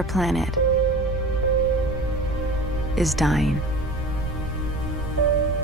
Our planet is dying.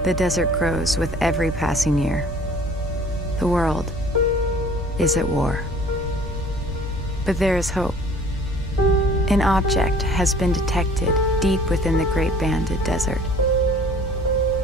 The desert grows with every passing year. The world is at war. But there is hope. An object has been detected deep within the Great Banded Desert.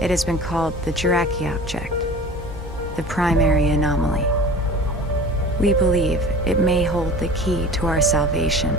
It has been called the Jiraki Object, the primary anomaly. We believe it may hold the key to our salvation.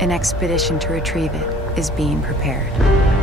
An expedition to retrieve it is being prepared.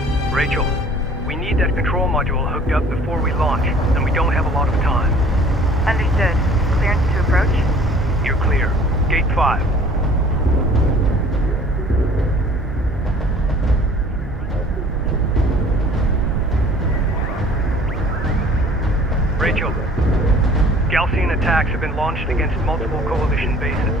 Multiple bases.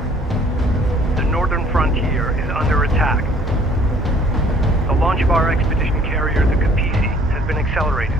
The northern frontier is under attack. The launch of our expedition carrier, the Kapisi, has been accelerated.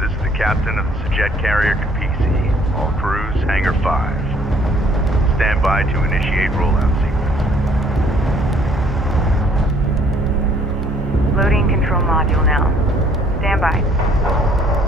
This is the captain of the jet carrier Kapisi. All crews, Hangar 5. Stand by to initiate rollout sequence. Loading control module now. Stand by.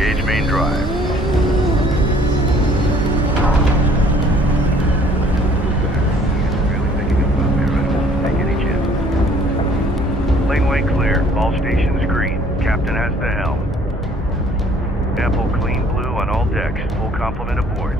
Engage main drive. Laneway clear. All stations green. Captain has the helm. Ample clean blue on all decks. Full complement aboard.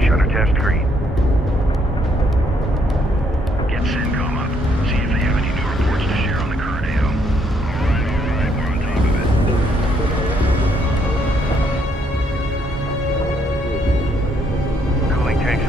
Shutter test green.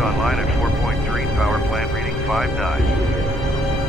Online at 4.3, power plant reading 5.9.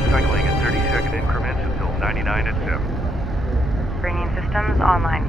Cycling in 30 second increments until 99 at 7. Bringing systems online.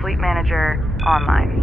Fleet manager online.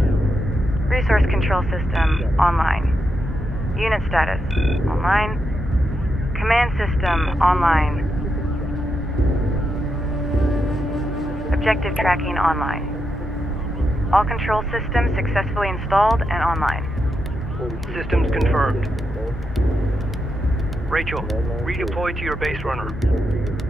Resource control system online. Unit status online. Command system online. Objective tracking online. All control systems successfully installed and online. Systems confirmed. Rachel, redeploy to your base runner.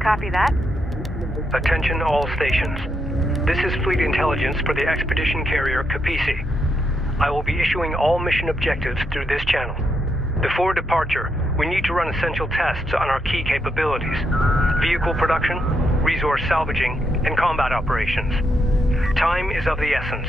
Copy that. Attention all stations. This is fleet intelligence for the expedition carrier Kapisi. I will be issuing all mission objectives through this channel. Before departure, we need to run essential tests on our key capabilities. Vehicle production, resource salvaging, and combat operations. Time is of the essence,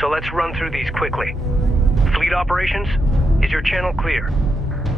so let's run through these quickly. Fleet operations? Is your channel clear?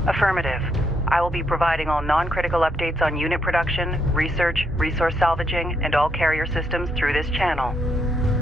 Affirmative. I will be providing all non-critical updates on unit production, research, resource salvaging, and all carrier systems through this channel.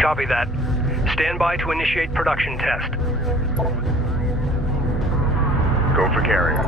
Copy that. Stand by to initiate production test. Go for carrier.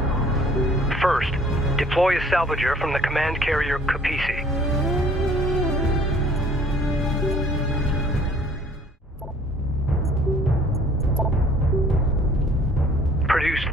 First, deploy a salvager from the command carrier Kapisi.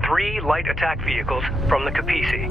Three light attack vehicles from the Kapisi.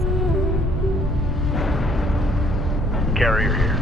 Carrier here.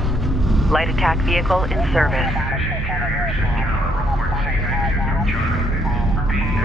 Light attack vehicle in service.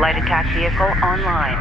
Light attack vehicle online.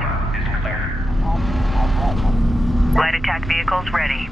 Light attack vehicles ready.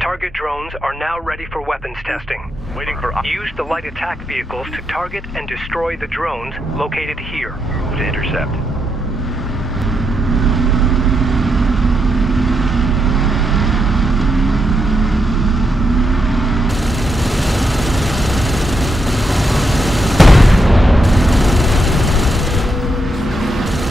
Target drones are now ready for weapons testing. Waiting for Use the light attack vehicles to target and destroy the drones located here. to intercept.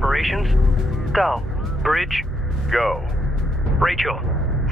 Operations, Go. bridge, Go. Rachel.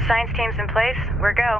Science team's in place. We're go.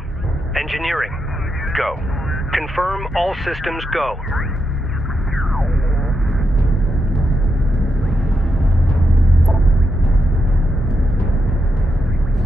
Engineering, Go. confirm all systems go.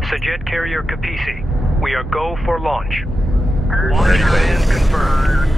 S'jet Carrier Kapisi, we are go for launch. Launch command confirmed.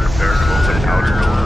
Prepare to open outer door.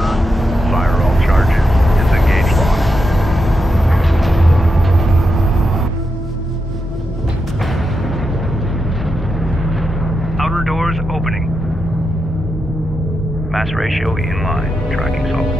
Mass ratio in line. Tracking solid.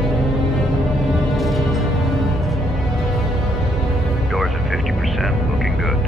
Doors at 50%. Looking good.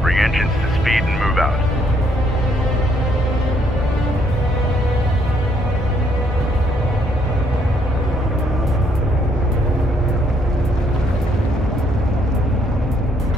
Bring engines to speed and move out.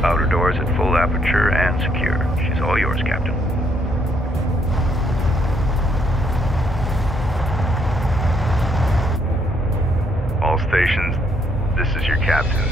Outer doors at full aperture and secure. She's all yours, Captain. Stations, this is your captain.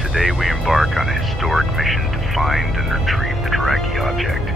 Today we embark on a historic mission to find and retrieve the Taraki object.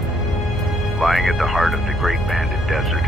Lying at the heart of the Great Banded Desert,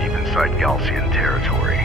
deep inside Gaalsien territory,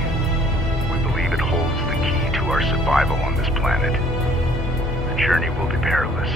we believe it holds the key to our survival on this planet. The journey will be perilous,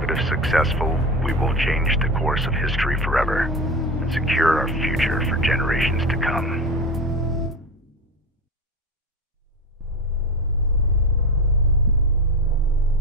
but if successful, we will change the course of history forever and secure our future for generations to come.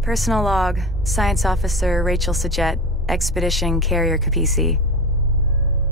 Personal log, Science Officer Rachel S'jet, Expedition Carrier Kapisi.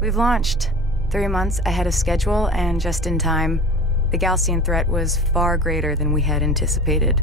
We've launched, three months ahead of schedule and just in time. The Gaalsien threat was far greater than we had anticipated.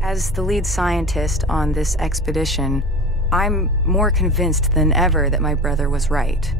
As the lead scientist on this expedition, I'm more convinced than ever that my brother was right.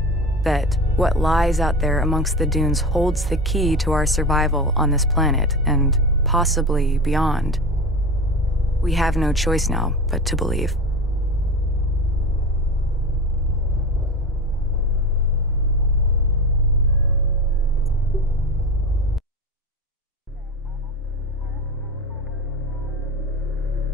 That what lies out there amongst the dunes holds the key to our survival on this planet and possibly beyond. We have no choice now but to believe.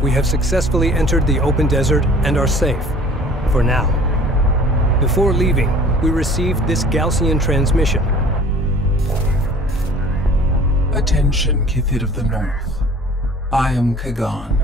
We have successfully entered the open desert and are safe. For now. Before leaving, we received this Gaalsien transmission. Attention, Kiithid of the North. I am Kagan,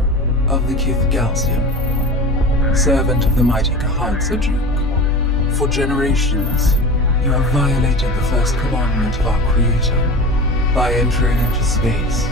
of the Kiith Gaalsien, servant of the mighty Kahad Sajuuk. For generations, you have violated the first commandment of our Creator by entering into space.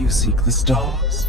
You seek the stars.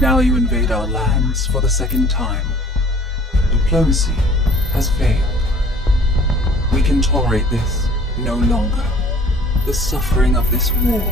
Now you invade our lands for the second time. Diplomacy has failed. We can tolerate this no longer. The suffering of this war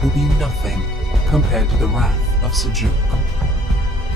will be nothing compared to the wrath of Sajuuk.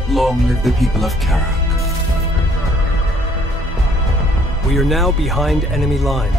Long live the people of Kharak. We are now behind enemy lines.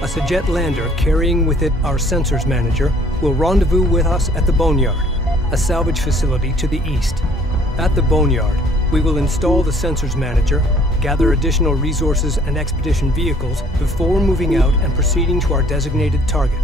A S'jet lander carrying with it our sensors manager will rendezvous with us at the Boneyard, a salvage facility to the east. At the Boneyard, We will install the sensors manager, gather additional resources and expedition vehicles before moving out and proceeding to our designated target.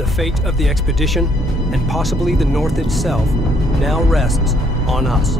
The fate of the expedition, and possibly the North itself, now rests on us.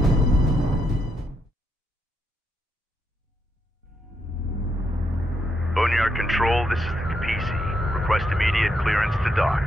Boneyard Control, this is the Kapisi. Request immediate clearance to dock.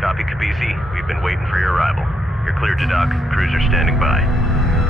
Copy, Kapisi. We've been waiting for your arrival. You're cleared to dock. Cruiser standing by.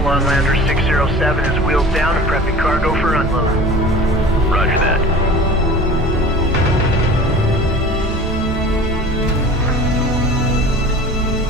Epsilon Lander 607 is wheeled down and prepping cargo for unload. Roger that.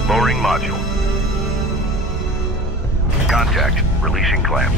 Lowering module. Contact. Releasing clamp.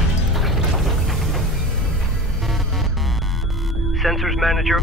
Sensors Manager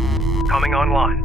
coming online.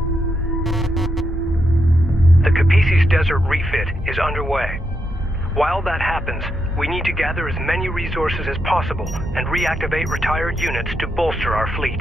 The Kapisi's desert refit is underway. While that happens, we need to gather as many resources as possible and reactivate retired units to bolster our fleet.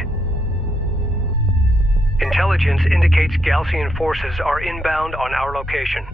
Intelligence indicates Gaalsien forces are inbound on our location.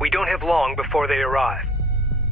We don't have long before they arrive.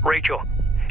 Rachel,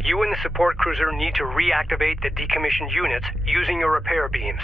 you and the support cruiser need to reactivate the decommissioned units using your repair beams.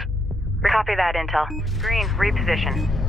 Copy that, Intel. Green, reposition.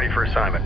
Ready for assignment.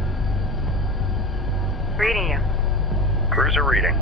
Reading you. Cruiser reading.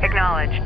Acknowledged.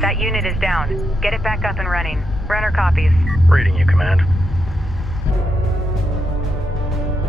That unit is down. Get it back up and running. Runner copies. Reading you, Command.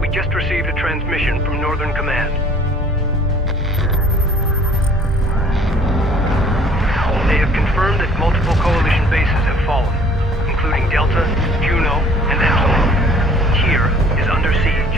We just received a transmission from Northern Command. Confirmed that multiple coalition bases have fallen, including Delta, Juno, and Epsilon. Here is under siege.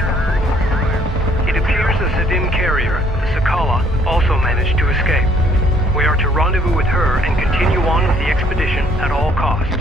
It appears the Siidim carrier, the Sakala, also managed to escape. We are to rendezvous with her and continue on with the expedition at all costs.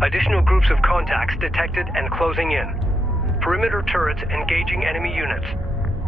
Additional groups of contacts detected and closing in. Perimeter turrets engaging enemy units.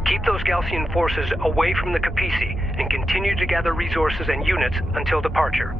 Keep those Gaalsien forces away from the Kapisi and continue to gather resources and units until departure.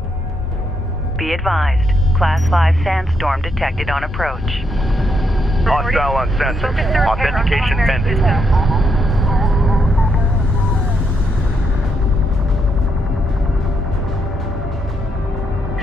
Be advised. Class 5 sandstorm detected on approach. Hostile on sensor. Focus the repair on Authentication pending. system.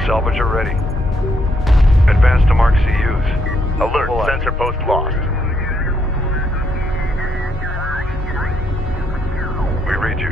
Salvager ready. Advance to mark CUs. Alert. Sensor post lost. We read you.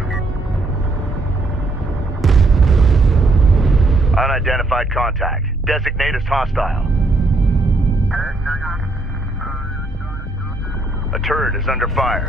Unidentified contact. Designate as hostile. A turret is under fire.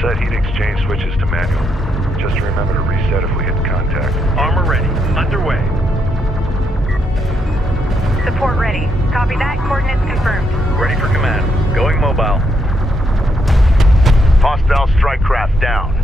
Set heat exchange switches to manual. Just remember to reset if we hit contact. Armor ready. Underway. Support ready. Copy that. Coordinates confirmed. Ready for command. Going mobile. Hostile strike craft down.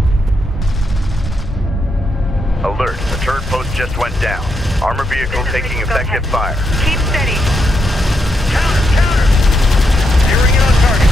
Alert. The turret post just went down. Armor vehicle taking effective fire. Keep steady. Counter! Counter! Zeroing in on target.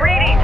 Reading.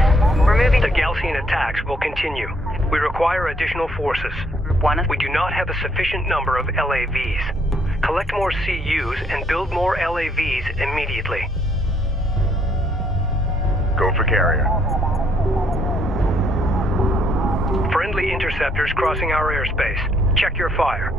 We're. The Gaalsien attacks will continue. We require additional forces. 1 is We do not have a sufficient number of LAVs. Collect more CUs and build more LAVs immediately. Go for carrier. Friendly interceptors crossing our airspace. Check your fire.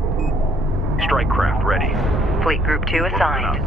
Strike craft ready. Fleet Group 2 assigned.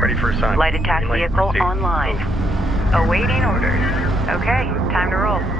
Ready for assignment. Light attack vehicle online. Awaiting orders. Okay, time to roll.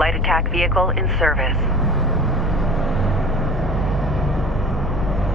Light attack vehicle in service.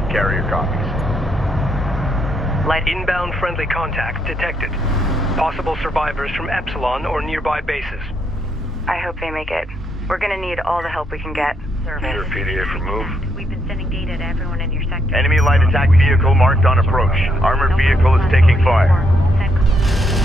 Carrier copies. Light Inbound friendly contact detected. Possible survivors from Epsilon or nearby bases. I hope they make it. We're gonna need all the help we can get. service. Sure PDA for move. We've been sending data to everyone in your sector. Enemy light attack vehicle marked on approach. Armored vehicle is taking fire.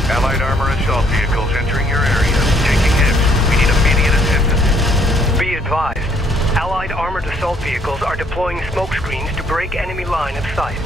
Allied armor assault vehicles entering your area. Assault vehicles are deploying smoke screens to break enemy line of sight.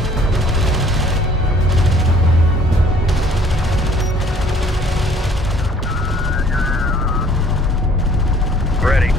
Ready.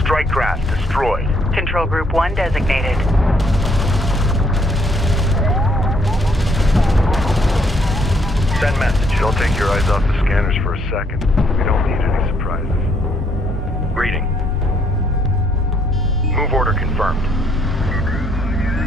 Strike craft destroyed. Control Group 1 designated. Send message. Don't take your eyes off the scanners for a second. We don't need any surprises. Move order confirmed.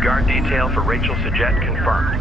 Guard detail for Rachel S'jet confirmed.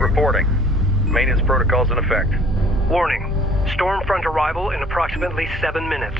Reporting. Maintenance protocols in effect. Warning. Stormfront arrival in approximately seven minutes.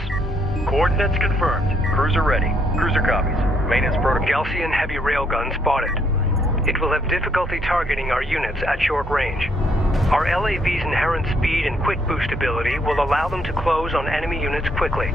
Coordinates confirmed. Cruiser ready. Cruiser copies. Maintenance protocol. Gaalsien heavy railgun spotted. It will have difficulty targeting our units at short range. Our LAV's inherent speed and quick boost ability will allow them to close on enemy units quickly.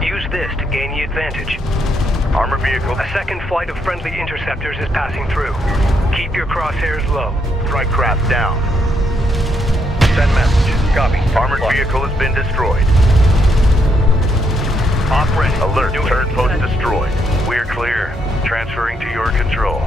Use this to gain the advantage. Armor vehicle. A second flight of friendly interceptors is passing through. Keep your crosshairs low. Strike craft down. Send message. Copy. Armored vehicle has been destroyed. Op ready. Alert. Turn post destroyed. We're clear. Transferring to your control.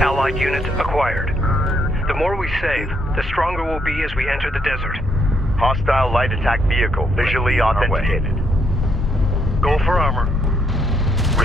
Allied units acquired. The more we save, the stronger we'll be as we enter the desert. Hostile light attack vehicle visually authenticated. Go for armor.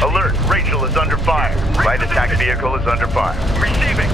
Alert! Rachel is under fire. Light attack vehicle is under fire. Receiving.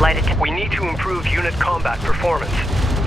Light attack. We need to improve unit combat performance.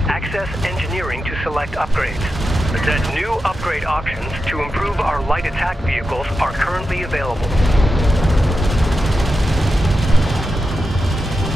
Access engineering to select upgrades. New upgrade options to improve our light attack vehicles are currently available.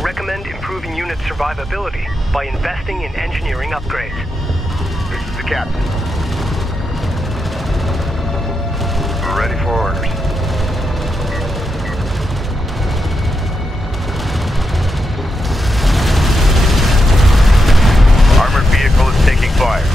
Recommend improving unit survivability by investing in engineering upgrades. This is the captain. We're ready for orders. Armored vehicle is taking fire.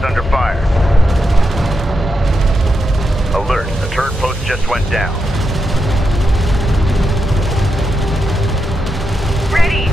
The turret is under fire. Alert, the turret post just went down. Ready!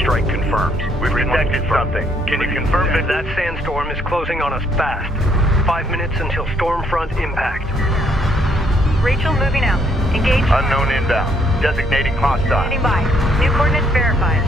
Strike confirmed. We've detected something. Can you confirm that? That sandstorm is closing on us fast. Five minutes until Stormfront impact. Rachel moving out. Engage. Unknown inbound. Designating hostile. Standing by. New coordinates verified.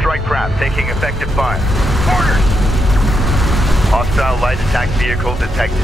Strike craft taking effective fire. Orders! Hostile light attack vehicle detected.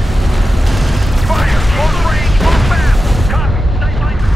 Fire! Close range! Move fast! Copy!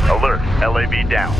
Alert! LAV down.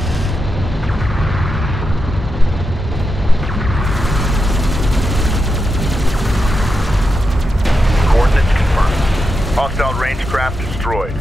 Coordinates. Hostile range craft destroyed.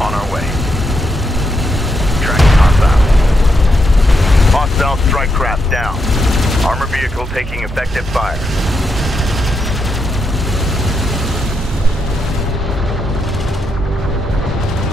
On our way. Tracking hostile. Hostile strike craft down. Armor vehicle taking effective fire.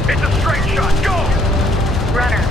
It's a straight shot. Go! Runner.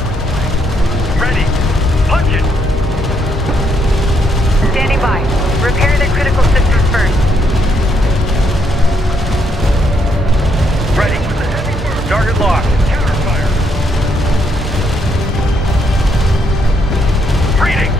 Ready. Punch it. Standing by. Repair their critical systems first. Target locked. Counterfire. Reading.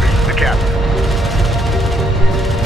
This is the captain.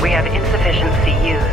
We have insufficient CUs.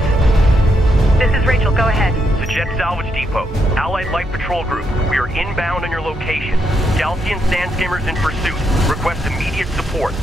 This is Rachel. Go ahead. The Jet Salvage Depot. Allied Light Patrol Group. We are inbound on your location. Gaalsien Sandskimmers in pursuit. Request immediate support.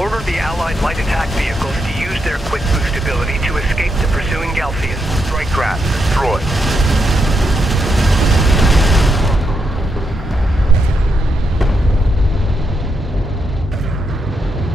Order the Allied light attack vehicles to use their quick boost ability to escape the pursuing Gaalsiens. Strike craft destroyed.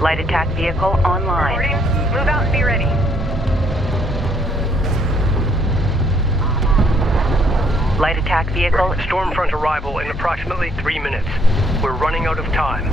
Light attack vehicle online. Reporting. Move out and be ready. Light attack vehicle. Stormfront arrival in approximately three minutes. We're running out of time.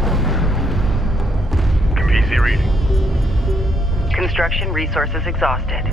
PC reading. Construction resources exhausted.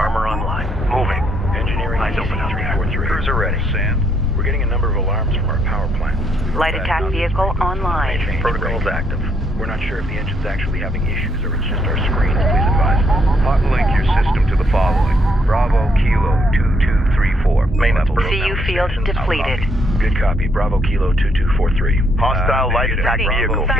Armor online. Moving. Engineering Eyes open out there. 343. Crews are ready. Sand. We're getting a number of alarms from our power plant. Light attack vehicle online. Change Protocol's active. We're not sure if the engine's actually having issues or it's just our screens. Please advise. Hot link your system to the following. Bravo Kilo 2234. Main level. CU field depleted. Good copy. Bravo Kilo 2243. Hostile Uh, light attack vehicle Bravo.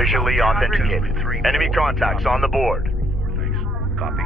visually authenticated. Enemy contacts on the board. Thanks. Copy.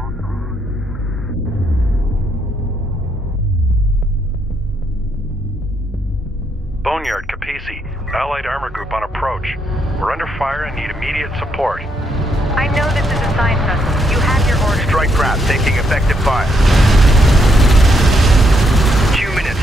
Boneyard, Kapisi. Allied Armor Group on approach. We're under fire and need immediate support. I know this is a science vessel. You have your orders. Strike craft taking effective fire.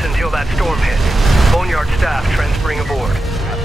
Two minutes until that storm hits. Boneyard staff transferring aboard.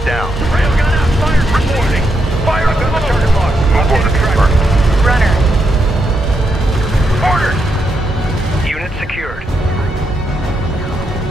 Down. Railgun out. Fire. Reporting. Fire up the target lock. Move order confirmed. Runner. Orders. Unit secured.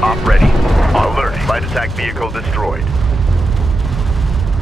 Op ready. Alert. Light attack vehicle destroyed.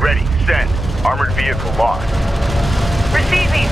Ready. Send. Armored vehicle lost. Receiving.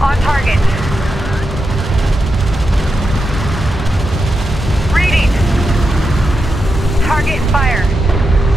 On target. Reading. Target fire.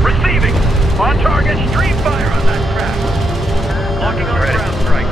Receiving. On target. Stream fire on that craft. Locking on Ready. ground strike.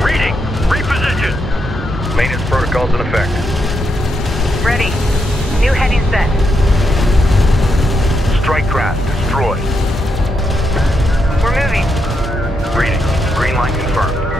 Reading. Reposition. Maintenance protocols in effect. Ready. New heading set. Strike craft destroyed. We're moving. Reading. Green line confirmed.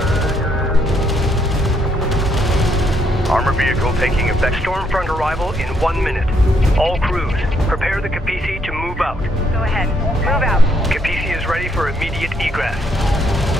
Armor vehicle taking effect. Stormfront arrival in one minute. All crews, prepare the Kapisi to move out. Go ahead. Move out. Kapisi is ready for immediate egress.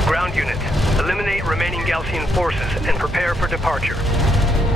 Ground unit, eliminate remaining Gaalsien forces and prepare for departure.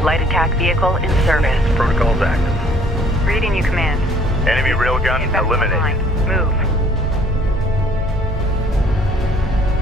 Light attack vehicle in service. Protocols active. Reading you command. Enemy railgun Invest eliminated. online. Move.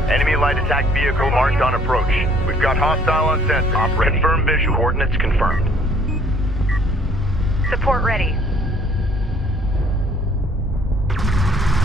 Enemy light attack vehicle marked on approach. We've got hostile on sensor. Op ready. Confirm visual. Coordinates confirmed. Support ready.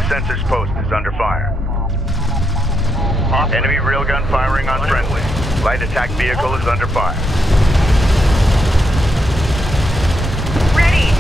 Sensors post is under fire. Enemy railgun firing on friendly. Light attack vehicle is under fire. Ready.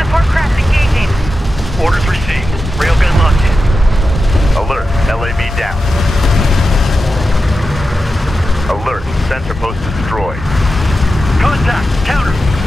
Support craft engaging. Orders received. Railgun locked in. Alert. LAV down. Alert. Sensor post destroyed. Contact. Counter.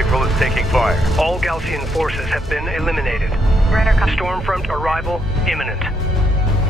Vehicle is taking fire. All Gaalsien forces have been eliminated. Runner Stormfront arrival imminent.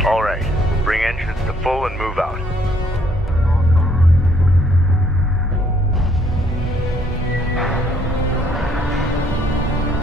All right. Bring engines to full and move out.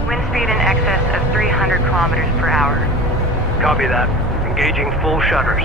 Wind speed in excess of 300 kilometers per hour. Copy that. Engaging full shutters.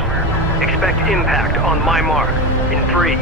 Expect impact on my mark. In three,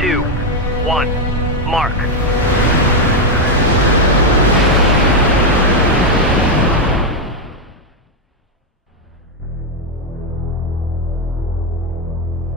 two, one, mark.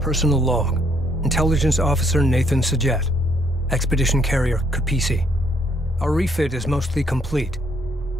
Personal log. Intelligence Officer Nathan S'jet. Expedition Carrier Kapisi. Our refit is mostly complete,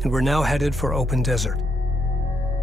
and we're now headed for open desert.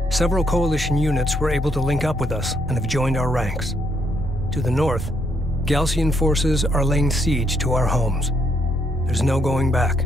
Several Coalition units were able to link up with us and have joined our ranks. To the north, Gaalsien forces are laying siege to our homes. There's no going back.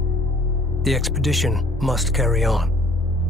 The expedition must carry on.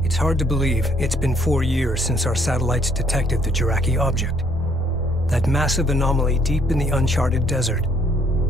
It's hard to believe it's been four years since our satellites detected the Jiraki object. That massive anomaly deep in the uncharted desert.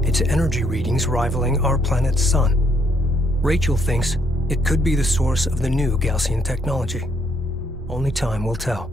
Its energy readings rivaling our planet's sun. Rachel thinks it could be the source of the new Gaalsien technology. Only time will tell.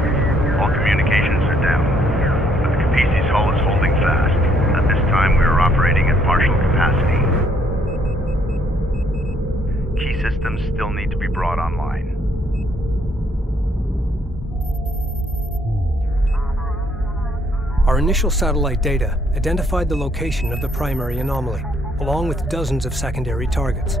Initial satellite data identified the location of the primary anomaly, along with dozens of secondary targets.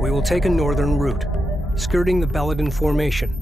We will take a northern route, skirting the Baladin Formation.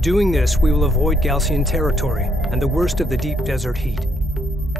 Doing this, we will avoid Gaalsien territory and the worst of the deep desert heat.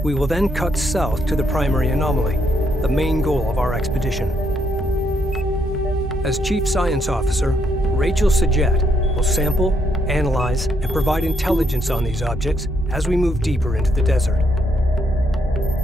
We will then cut south to the primary anomaly, the main goal of our expedition. As Chief Science Officer, Rachel S'jet will sample, analyze, and provide intelligence on these objects as we move deeper into the desert.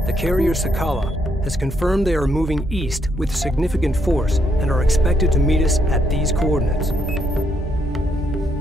The carrier Sakala has confirmed they are moving east with significant force and are expected to meet us at these coordinates.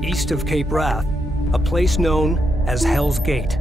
East of Cape Wrath, a place known as Hell's Gate.